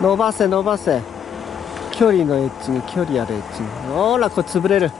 伸ばせ伸ばせ。距離のエッジに距離あるエッジに。ほらこれ潰れる。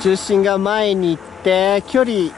重心が前に行って距離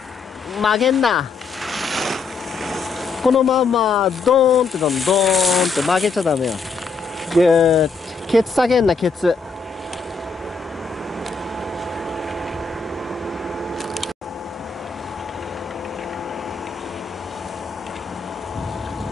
曲げんな。このままドーンってドーンって曲げちゃダメよ。ぐーっケツ下げんなケツ。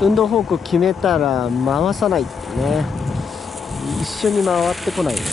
運動方向決めたら回さないってね。一緒に回ってこないよね。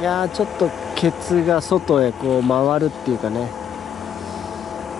いやちょっとケツが外へこう回るっていうかね。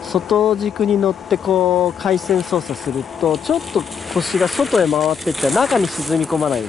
外軸に乗ってこう回旋操作するとちょっと腰が外へ回っていって中に沈み込まないね。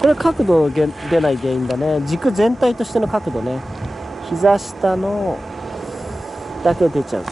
これ角度げ出ない原因だね。軸全体としての角度ね。膝下のだけ出ちゃう。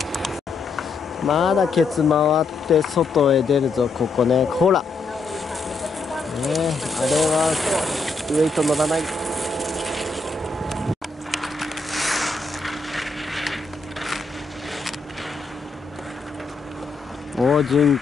まだケツ回って外へ出るぞここね。ほら。ねあれはウエイト乗らない。おじんう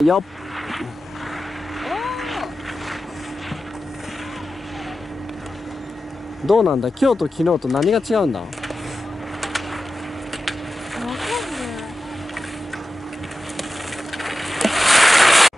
ー。よっ。どうなんだ？今日と昨日と何が違うんだ？わかんな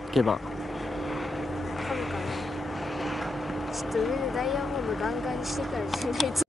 い。けば。ちょっと上でダイヤモンドガンガンにしてからじゃないと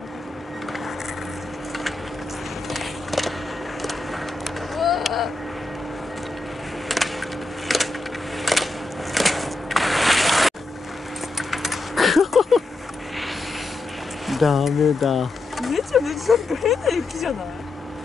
ダメだ。めちゃめちゃ変な雪じゃない？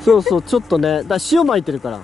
そうそうちょっとねだ塩撒いてるから。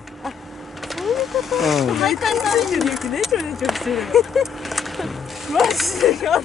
そういうこと？うん。毎回ついてる雪ねちょねちょしてる。マジでやだ